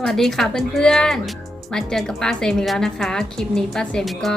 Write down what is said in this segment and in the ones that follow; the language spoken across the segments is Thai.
สวัสดีค่ะเพื่อนๆ มาเจอกับป้าเซมอีกแล้วนะคะ คลิปนี้ป้าเซมก็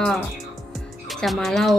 จะมาเล่า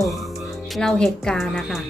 เล่าเหตุการณ์นะคะ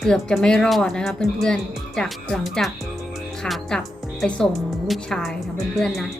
เกือบจะไม่รอดนะคะ เพื่อนๆ จากหลังจากขากลับไปส่งลูกชายค่ะเพื่อนๆนะ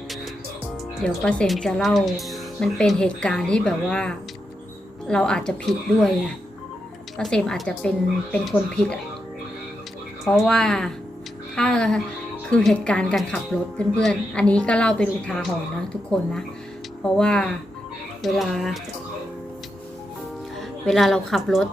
เดี๋ยวป้าเซมจะเล่ามันเป็นเหตุการณ์ที่แบบว่า เราอาจจะผิดด้วยป้าเซมอาจจะเป็นเป็นคนผิดอะ เพราะว่าถ้า คือเหตุการณ์การขับรถเพื่อนๆ อันนี้ก็เล่าเป็นอุทาหรณ์นะทุกคนนะ เพราะว่าเวลา เวลาเราขับรถ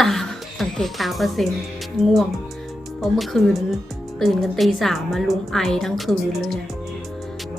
ตาสังเกตตาเปอร์เซ็นต์ง่วง เพราะเมื่อคืนตื่นกันตีสามมาลุงไอทั้งคืนเลย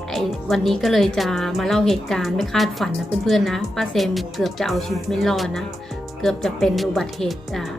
ไอวันนี้ก็เลยจะมาเล่าเหตุการณ์ไม่คาดฝันนะเพื่อนๆนะป้าเซมเกือบจะเอาชีวิตไม่รอดนะ เกือบจะเป็นอุบัติเหตุอ่า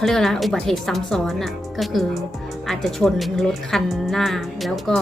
เขาเรียกว่าอะไรอุบัติเหตุซ้ำซ้อนอะก็คืออาจจะชนรถคันหน้า แล้วก็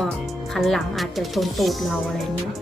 คันหลังอาจจะชนตูดเราอะไรเงี้ย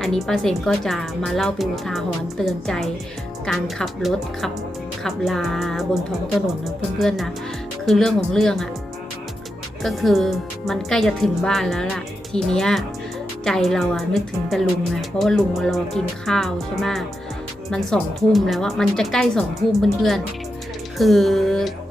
อันนี้ป้าเซมก็จะมาเล่าเป็นอุทาหรณ์เตือนใจการขับรถขับขับลาบนท้องถนนนะเพื่อนๆนะคือเรื่องของเรื่องอะก็คือมันใกล้จะถึงบ้านแล้วล่ะ ทีเนี้ยใจเราอะนึกถึงแต่ลุงไงเพราะว่าลุงมารอกินข้าวใช่ไหมมันสองทุ่มแล้วอะมันจะใกล้สองทุ่มเพื่อนๆ คือ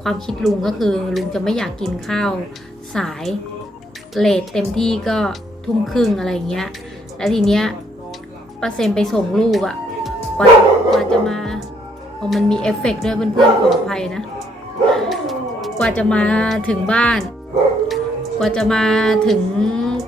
ความคิดลุงก็คือลุงจะไม่อยากกินข้าวสายเลทเต็มที่ก็ทุ่มครึ่งอะไรเงี้ย แล้วทีเนี้ยป้าเซมไปส่งลูกอะ่ะกว่ากว่าจะมาพอมันมีเอฟเฟกต์ด้วยเพื่อนๆขออภัยนะ กว่าจะมาถึงบ้าน กว่าจะมาถึง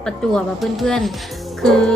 ประจวบอะเพื่อนๆ คือ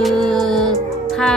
ถ้า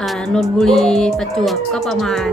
อ่านนบุรีประจวบก็ประมาณ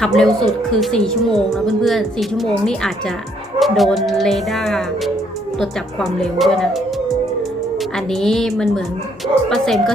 ขับเร็วสุดคือ 4 ชั่วโมงนะเพื่อนๆ 4 ชั่วโมงนี่อาจจะโดนเรดาร์ตรวจจับความเร็วด้วยนะ อันนี้มันเหมือนป้าเซมก็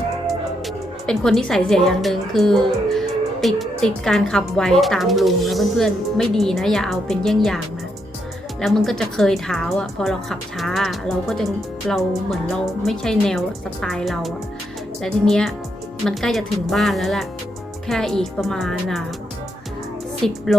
เป็นคนที่ใส่เสียอย่างหนึ่งคือ ติดติดการขับไวตามลุงนะเพื่อนๆ ไม่ดีนะ อย่าเอาเป็นเยี่ยงอย่างนะ แล้วมันก็จะเคยเท้าอะ พอเราขับช้า เราก็จะเราเหมือนเราไม่ใช่แนวสไตล์เราอะแล้วทีเนี้ยมันใกล้จะถึงบ้านแล้วแหละแค่อีกประมาณอะ สิบโล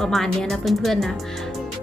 ประมาณเนี้ยนะเพื่อนๆนะ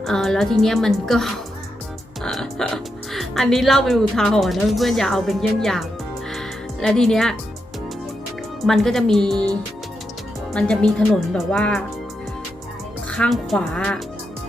เออแล้วทีเนี้ยมันก็ อันนี้เล่าเป็นอุทาหรณ์นะเพื่อนๆอย่าเอาเป็นเยี่ยงอย่าง แล้วทีเนี้ยมันก็จะมี มันจะมีถนนแบบว่า ข้างขวา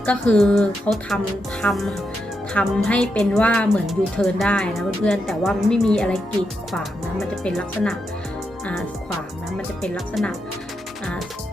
ก็คือเขาทำทำทำให้เป็นว่าเหมือนยูเทิร์นได้นะเพื่อนๆแต่ว่ามันไม่มีอะไรกีดขวางนะมันจะเป็นลักษณะขวางนะมันจะเป็นลักษณะ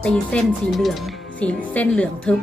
ตีเส้นสีเหลือง สีเส้นเหลืองทึบ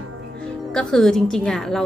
ก็คือจริง ๆอะเรา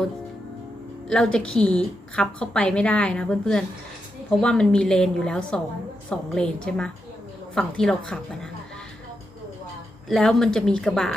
เราจะขี่ขับเข้าไปไม่ได้นะเพื่อนๆ เพราะว่ามันมีเลนอยู่แล้วสองสองเลนใช่ไหมฝั่งที่เราขับนะ แล้วมันจะมีกระบะ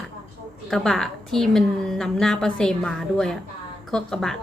กระบะที่มันนำหน้าประเซมาด้วยอะก็กระบะ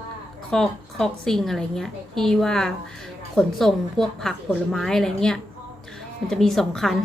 คอกคอกซิงอะไรเงี้ย ที่ว่าขนส่งพวกผักผลไม้อะไรเงี้ย มันจะมีสองคัน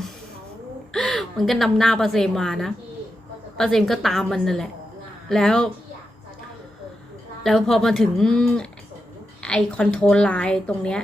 มันก็นำหน้าปาเซมมานะปาเซมก็ตามมันนั่นแหละ แล้ว แล้วพอมาถึงไอคอนโทรลไลน์ตรงเนี้ย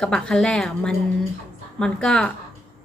กระบะคันแรกอะมันมันก็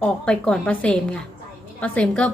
ออกไปก่อนปาเซมไงปาเซมก็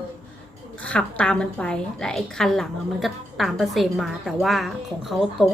ขับตามมันไป และไอ้คันหลังอะมันก็ตามปาเซมมา แต่ว่าของเขาตรง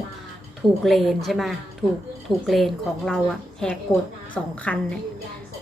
ถูกเลนใช่ไหมถูกถูกเลนของเราอะแหกกฎสองคันเนี่ย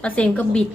ปาเซมก็บิด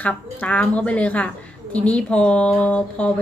ขับตามเขาไปเลยค่ะ ทีนี้พอพอไป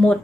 หมด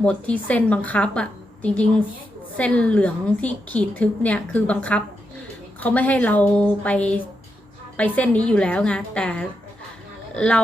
หมดที่เส้นบังคับอะจริงๆเส้นเหลืองที่ขีดทึบเนี่ยคือบังคับเขาไม่ให้เราไปไปเส้นนี้อยู่แล้วไงแต่เรา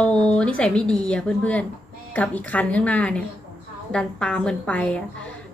นิสัยไม่ดีอะเพื่อนๆ กับอีกคันข้างหน้าเนี่ย ดันตามมันไปอะ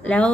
แล้ว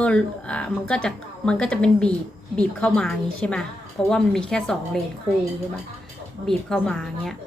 มันก็จะมันก็จะเป็นบีบบีบเข้ามาอย่างนี้ใช่ไหมเพราะว่ามันมีแค่สองเลนคู่ใช่ไหมบีบเข้ามาอย่างเงี้ย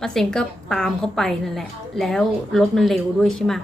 ป้าเซมก็ตามเข้าไปนั่นแหละ แล้วรถมันเร็วด้วยใช่ไหม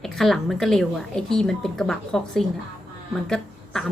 ไอ้คันหลังมันก็เร็วอะไอ้ที่มันเป็นกระบะคอกซิ่งอะมันก็ตาม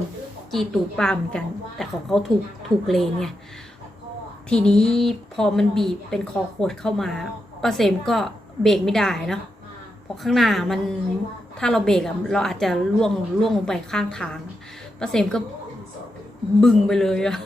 จี้ตูดป้าเหมือนกัน แต่ของเขาถูกถูกเลนไงทีนี้พอมันบีบเป็นคอขวดเข้ามาป้าเซมก็เบรกไม่ได้เนอะเพราะข้างหน้ามันถ้าเราเบรกอะเราอาจจะล่วงล่วงลงไปข้างทางป้าเซมก็บึงไปเลยอะ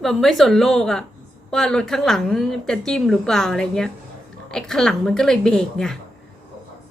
แบบไม่สนโลกอะว่ารถข้างหลังจะจิ้มหรือเปล่าอะไรเงี้ยไอ้ข้างหลังมันก็เลยเบรกไง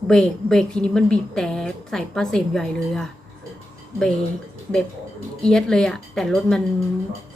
เบรกเบรกทีนี้มันบีบแต่ใส่ป้าเซมใหญ่เลยอะเบรกแบบเอียดเลยอะแต่รถมัน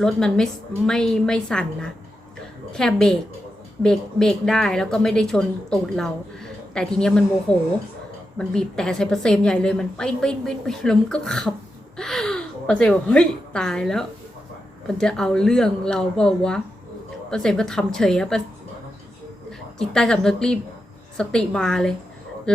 รถมันไม่ไม่ไม่สั่นนะแค่เบรกเบรกเบรกได้แล้วก็ไม่ได้ชนตูดเรา แต่ทีเนี้ยมันโมโห มันบีบแต่ใส่ประเซมใหญ่เลยมันไปไปไปไปแล้วมันก็ขับประเซมบอกเฮ้ยตายแล้ว มันจะเอาเรื่องเราเปล่าวะประเซมก็ทำเฉยอะประจิตใต้สำนึกรีบสติมาเลย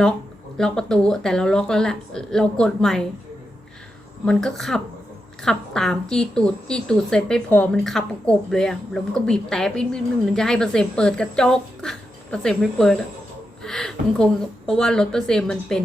ล็อกล็อกประตูแต่เราล็อกแล้วแหละเรากดใหม่ มันก็ขับขับตามจี้ตูดจี้ตูดเสร็จไม่พอมันขับประกบเลยอะแล้วมันก็บีบแต่ปิ้นปิ้นมันจะให้ประเซมเปิดกระจกประเซมไม่เปิดอะมันคงเพราะว่ารถประเซมมันเป็น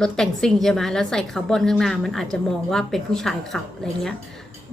รถแต่งซิ่งใช่ไหมแล้วใส่คาร์บอนข้างหน้ามันอาจจะมองว่าเป็นผู้ชายขับอะไรเงี้ย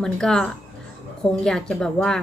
มันก็คงอยากจะแบบว่า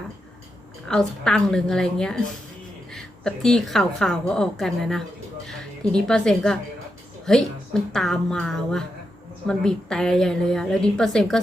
เอาสักตั้งหนึ่งอะไรเงี้ยแบบที่ข่าวข่าวๆเขาออกกันนะนะ ทีนี้ป้าเซมก็ เฮ้ย มันตามมาว่ะมันบีบแต่ใหญ่เลยอะแล้วนี้ป้าเซมก็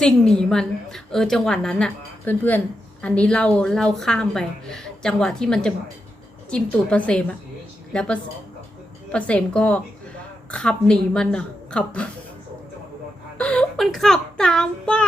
ซิ่งหนีมัน เออ จังหวะนั้นอะเพื่อนๆ อันนี้เล่าเล่าข้ามไป จังหวะที่มันจะจิ้มตูดป้าเซมอะแล้วป้าป้าเซมก็ขับหนีมันอะขับ มันขับตามป้า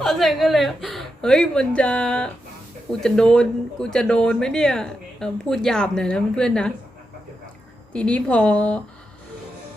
ป้าเซมก็เลย เฮ้ยมันจะกูจะโดน กูจะโดนไหมเนี่ยพูดหยาบหน่อยนะเพื่อนๆนะ ทีนี้พอ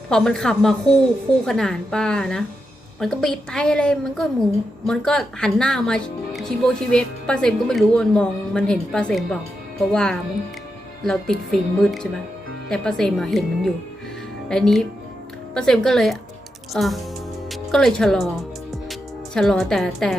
พอมันขับมาคู่คู่ขนานป้านะ มันก็บีบแต่เลยมันก็หมุนมันก็หันหน้ามาชิโบชิเวตป้าเซมก็ไม่รู้มันมองมันเห็นป้าเซมบอก เพราะว่าเราติดฟิล์มมืดใช่ไหมแต่ป้าเซมมาเห็นมันอยู่ แล้วนี้ ป้าเซมก็เลยเออก็เลยชะลอ ชะลอแต่แต่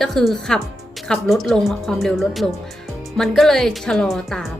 ก็คือขับขับลดลงความเร็วลดลง มันก็เลยชะลอตาม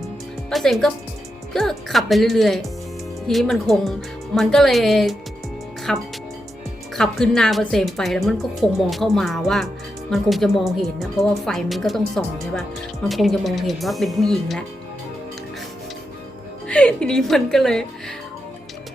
ป้าเซมก็ก็ขับไปเรื่อยๆ ทีนี้มันคงมันก็เลยขับขับขึ้นหน้าป้าเซมไปแล้วมันก็คงมองเข้ามาว่า มันคงจะมองเห็นนะเพราะว่าไฟมันก็ต้องส่องใช่ปะมันคงจะมองเห็นว่าเป็นผู้หญิงแหละทีนี้มันก็เลย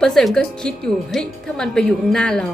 ป้าเซมก็คิดอยู่เฮ้ยถ้ามันไปอยู่ข้างหน้าเรา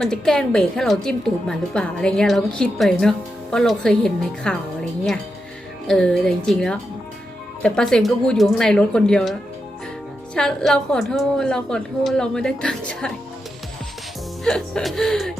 มันจะแกล้งเบรกให้เราจิ้มตูดมันหรือเปล่าอะไรเงี้ยเราก็คิดไปเนาะเพราะเราเคยเห็นในข่าวอะไรเงี้ยเออแต่จริงๆแล้ว แต่ป้าเซมก็พูดอยู่ข้างในรถคนเดียวนะฉันเราขอโทษเราขอโทษเราไม่ได้ตั้งใจ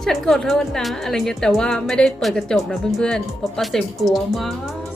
ฉันขอโทษนะ อะไรเงี้ยแต่ว่าไม่ได้เปิดกระจกนะเพื่อนๆเพราะป้าเซมกลัวมาก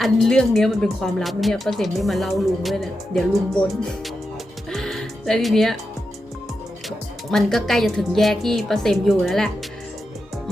อันเรื่องเนี้ยมันเป็นความลับเนี่ยป้าเซมไม่มาเล่าลุงด้วยเนี่ยเดี๋ยวลุงบน แล้วทีเนี้ยมันก็ใกล้จะถึงแยกที่ป้าเซมอยู่แล้วแหละ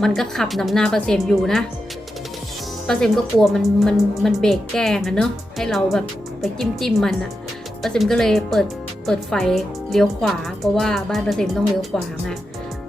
มันก็ขับนำหน้าป้าเซมอยู่นะป้าเซมก็กลัวมันมันมันเบรกแกงอะเนอะให้เราแบบไปจิ้มจิ้มมันอะป้าเซมก็เลยเปิดเปิดไฟเลี้ยวขวา เพราะว่าบ้านป้าเซมต้องเลี้ยวขวาไง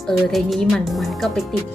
เออทีนี้มันมันก็ไปติด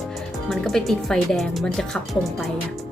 มันก็ไปติดไฟแดง มันจะขับตรงไปอะปะ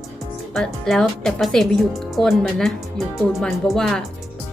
แล้วแต่ป้าเซมไปหยุดก้นมันนะหยุดตูดมันเพราะว่า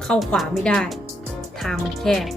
เข้าขวาไม่ได้ ทางมันแคบ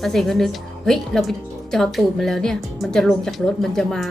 ป้าเซมก็นึกเฮ้ยเราไปจอตูดมันแล้วเนี่ย มันจะลงจากรถมันจะมา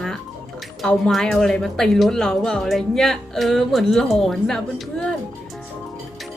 เอาไม้เอาอะไรมาตีรถเราเปล่าอะไรเงี้ยเออเหมือนหลอนนะเพื่อน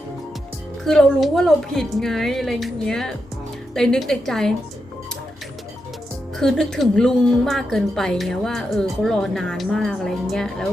ๆคือเรารู้ว่าเราผิดไงอะไรเงี้ยเลยนึกในใจ คือนึกถึงลุงมากเกินไปไงว่าเออเขารอนานมากอะไรเงี้ยแล้ว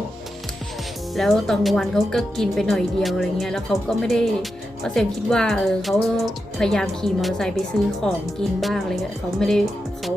แล้วตอนกลางวันเขาก็กินไปหน่อยเดียวอะไรเงี้ยแล้วเขาก็ไม่ได้ป้าเซมคิดว่าเออเขาพยายามขี่มอเตอร์ไซค์ไปซื้อของกินบ้างอะไรเงี้ยเขาไม่ได้เขา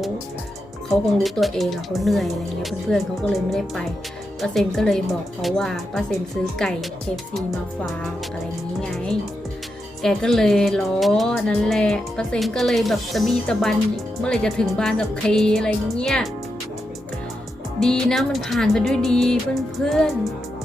เขาคงรู้ตัวเองอะเขาเหนื่อยอะไรเงี้ยเพื่อนๆเขาก็เลยไม่ได้ไปป้าเซมก็เลยบอกเขาว่าป้าเซมซื้อไก่เคฟซีมาฝากอะไรอย่างนี้ไง แกก็เลยล้อนั่นแหละป้าเซมก็เลยแบบตะบี้ตะบันเมื่อไหรจะถึงบ้านกับเคอะไรเงี้ยดีนะมันผ่านไปด้วยดีเพื่อนๆ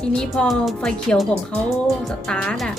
ทีนี้พอไฟเขียวของเขาสตาร์ทอะ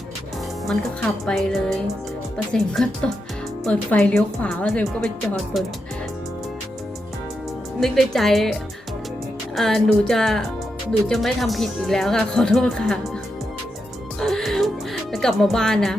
มันก็ขับไปเลยป้าเซมก็ตเปิดไฟเลี้ยวขวาป้าเซมก็ไปจอดเปิด นึกในใจอ่อหนูจะหนูจะไม่ทำผิดอีกแล้วค่ะ ขอโทษค่ะ แล้วกลับมาบ้านนะ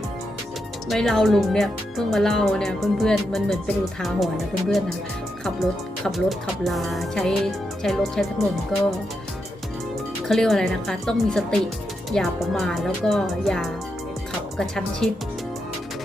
ไม่เล่าลุงเนี่ยเพิ่งมาเล่าเนี่ยเพื่อนๆมันเหมือนเป็นอุทาหรณ์นะเพื่อนๆนะขับรถขับรถขับลาใช้ใช้รถใช้ถนนก็ เขาเรียกว่าอะไรนะคะ ต้องมีสติอย่าประมาทแล้วก็อย่าขับกระชั้นชิด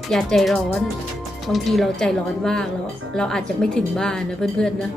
อย่าใจร้อนบางทีเราใจร้อนมากเราเราอาจจะไม่ถึงบ้านนะเพื่อนๆนะ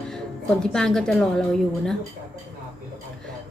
คนที่บ้านก็จะรอเราอยู่นะ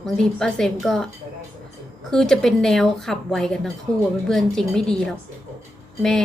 บางทีป้าเซมก็คือจะเป็นแนวขับไวกันทั้งคู่เพื่อนๆจริงไม่ดีหรอก แม่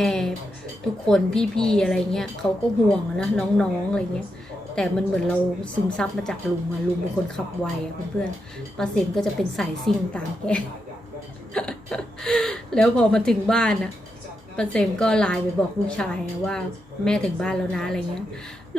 ทุกคนพี่ๆอะไรเงี้ยเขาก็ห่วงนะน้องๆอะไรเงี้ย แต่มันเหมือนเราซึมซับมาจากลุงอะลุงเป็นคนขับไวอะเพื่อนๆป้าเซมก็จะเป็นสายซิ่งตามแกแล้วพอมาถึงบ้านอะป้าเซมก็ไลน์ไปบอกลูกชายว่าแม่ถึงบ้านแล้วนะอะไรเงี้ย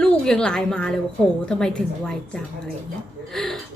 ลูกยังไลน์มาเลยว่าโหทำไมถึงไวจังอะไรเงี้ย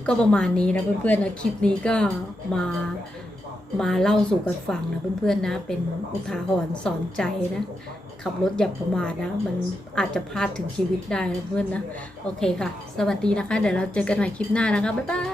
ก็ประมาณนี้นะเพื่อนๆนะคลิปนี้ก็มา มาเล่าสู่กันฟังนะเพื่อนๆนะ เป็นอุทาหรณ์สอนใจนะขับรถอย่าประมาทนะ มันอาจจะพลาดถึงชีวิตได้นะเพื่อนนะ โอเคค่ะ สวัสดีนะคะ เดี๋ยวเราเจอกันใหม่คลิปหน้านะคะ บ๊ายบาย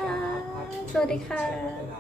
สวัสดีค่ะ